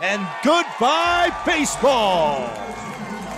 and goodbye baseball.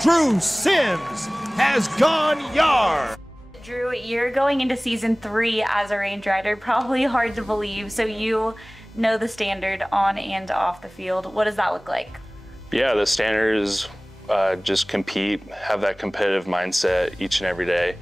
Drew Sims has gone yard. Drew, you're going into season three as a range rider. Probably hard to believe. So you know the standard on and off the field. What does that look like? Yeah, the standard is uh, just compete, have that competitive mindset each and every day.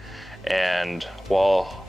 And while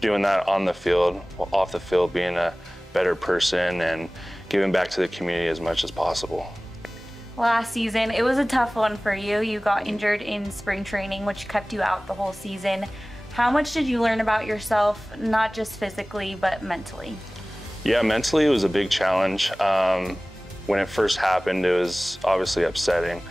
doing that on the field, off the field, being a better person and giving back to the community as much as possible. Last season, it was a tough one for you. You got injured in spring training, which kept you out the whole season. How much did you learn about yourself, not just physically, but mentally? Yeah, mentally it was a big challenge. Um, when it first happened, it was obviously upsetting,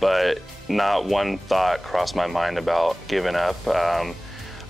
but not one thought crossed my mind about giving up. Um,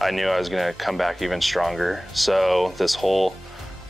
I knew I was going to come back even stronger. So this whole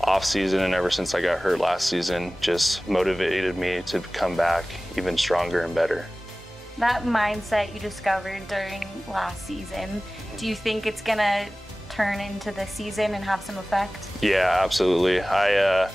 off season and ever since I got hurt last season just motivated me to come back even stronger and better. That mindset you discovered during last season, do you think it's going to turn into the season and have some effect? Yeah, absolutely. I uh,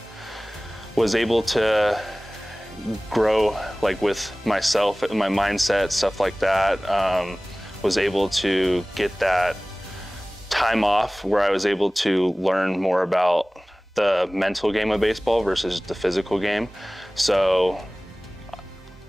was able to grow like with myself, and my mindset, stuff like that. Um, was able to get that time off where I was able to learn more about the mental game of baseball versus the physical game. So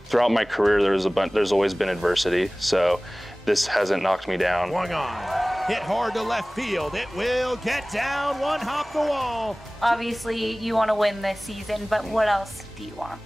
throughout my career, there's a bunch, there's always been adversity. So this hasn't knocked me down. Swung on, hit hard to left field. It will get down, one hop the wall. Obviously, you want to win this season, but what else do you want?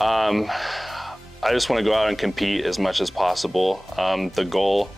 Um, I just want to go out and compete as much as possible. Um, the goal,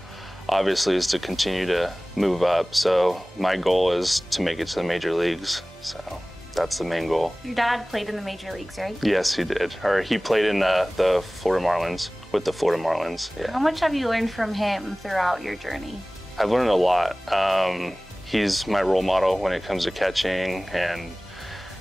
obviously, is to continue to move up. So my goal is to make it to the major leagues. So that's the main goal. Your dad played in the major leagues, right? Yes, he did. Or he played in uh, the Florida Marlins with the Florida Marlins. Yeah. How much have you learned from him throughout your journey? I've learned a lot. Um, he's my role model when it comes to catching and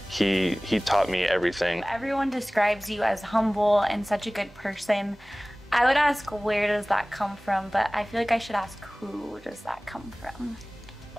he he taught me everything. Everyone describes you as humble and such a good person. I would ask where does that come from, but I feel like I should ask who does that come from?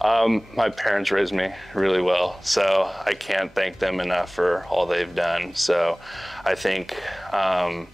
Um, my parents raised me really well, so I can't thank them enough for all they've done. So I think um,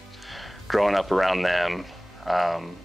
growing up around them, um,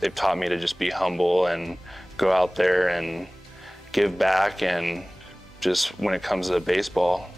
they've taught me to just be humble and go out there and give back and just when it comes to baseball,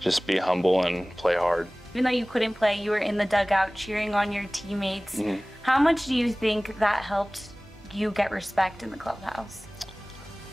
just be humble and play hard. Even though you couldn't play, you were in the dugout cheering on your teammates. Mm-hmm. How much do you think that helped you get respect in the clubhouse?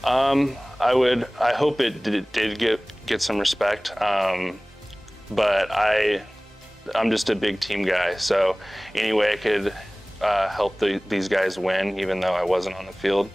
Um, I would. I hope it did, did get get some respect. Um, but I, I'm just a big team guy. So any way I could uh, help the, these guys win, even though I wasn't on the field,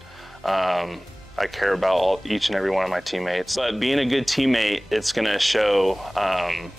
um, I care about all, each and every one of my teammates. But being a good teammate, it's going to show um,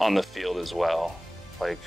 on the field as well, like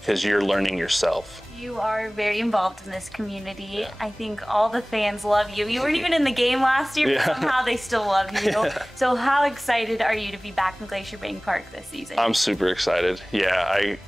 because you're learning yourself. You are very involved in this community. Yeah. I think all the fans love you. You weren't even in the game last year, yeah. but somehow they still love you. Yeah. So how excited are you to be back in Glacier Bank Park this season? I'm super excited. Yeah, I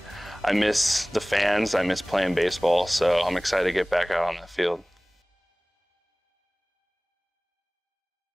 I miss the fans. I miss playing baseball, so I'm excited to get back out on the field.